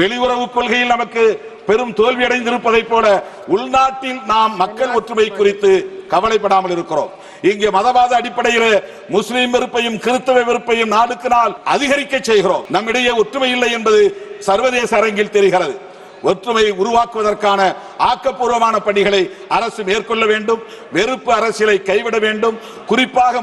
வெளியுறவு கொள்கையில் நமக்கு பெரும் தோல்வி அடைந்திருப்பதை போல உள்நாட்டில் நாம் மக்கள் ஒற்றுமை குறித்து கவலைப்படாமல் இருக்கிறோம். இங்கே மதவாத அடிப்படையில் முஸ்லீம் வெறுப்பையும் கிறிஸ்தவ வெறுப்பையும் நாளுக்கு நாள் அதிகரிக்க செய்கிறோம். நம்மிடையே ஒற்றுமை இல்லை என்பது சர்வதேச அரங்கில் தெரிகிறது. ஒற்றுமை உருவாக்குவதற்கான ஆக்கப்பூர்வமான பணிகளை அரசு மேற்கொள்ள வேண்டும். வெறுப்பு அரசியலை கைவிட வேண்டும். குறிப்பாக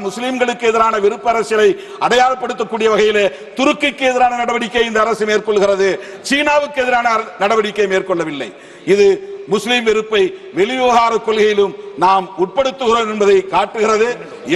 முஸ்லிம்களுக்கு எதிரான வெறுப்பு அரசியலை அடையாளப்படுத்தக்கூடிய வகையிலே துருக்கிக்கு எதிரான நடவடிக்கை இந்த அரசு மேற்கொள்கிறது. சீனாவுக்கு எதிரான நடவடிக்கை மேற்கொள்ளவில்லை. இது முஸ்லிம் வெறுப்பை வெளிவிவகார கொள்கையிலும் நாம் உட்படுத்துகிறோம் என்பதை காட்டுகிறது.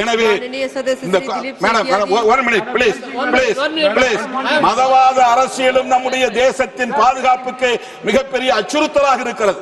எனவே இந்த மேடம் பிளீஸ் மதவாத அரசியலும் நம்முடைய தேசத்தின் பாதுகாப்புக்கு மிகப்பெரிய அச்சுறுத்தலாக இருக்கிறது.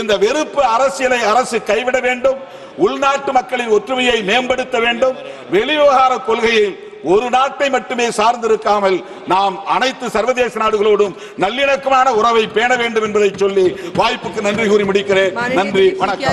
இந்த வெறுப்பு அரசியலை அரசு கைவிட வேண்டும். உள்நாட்டு மக்களின் ஒற்றுமையை மேம்படுத்த வேண்டும். வெளிவிவகார கொள்கையை ஒரு நாட்டை மட்டுமே சார்ந்திருக்காமல் நாம் அனைத்து சர்வதேச நாடுகளோடும் நல்லிணக்கமான உறவை பேண வேண்டும் என்பதை சொல்லி வாய்ப்புக்கு நன்றி கூறி முடிக்கிறேன். நன்றி வணக்கம்.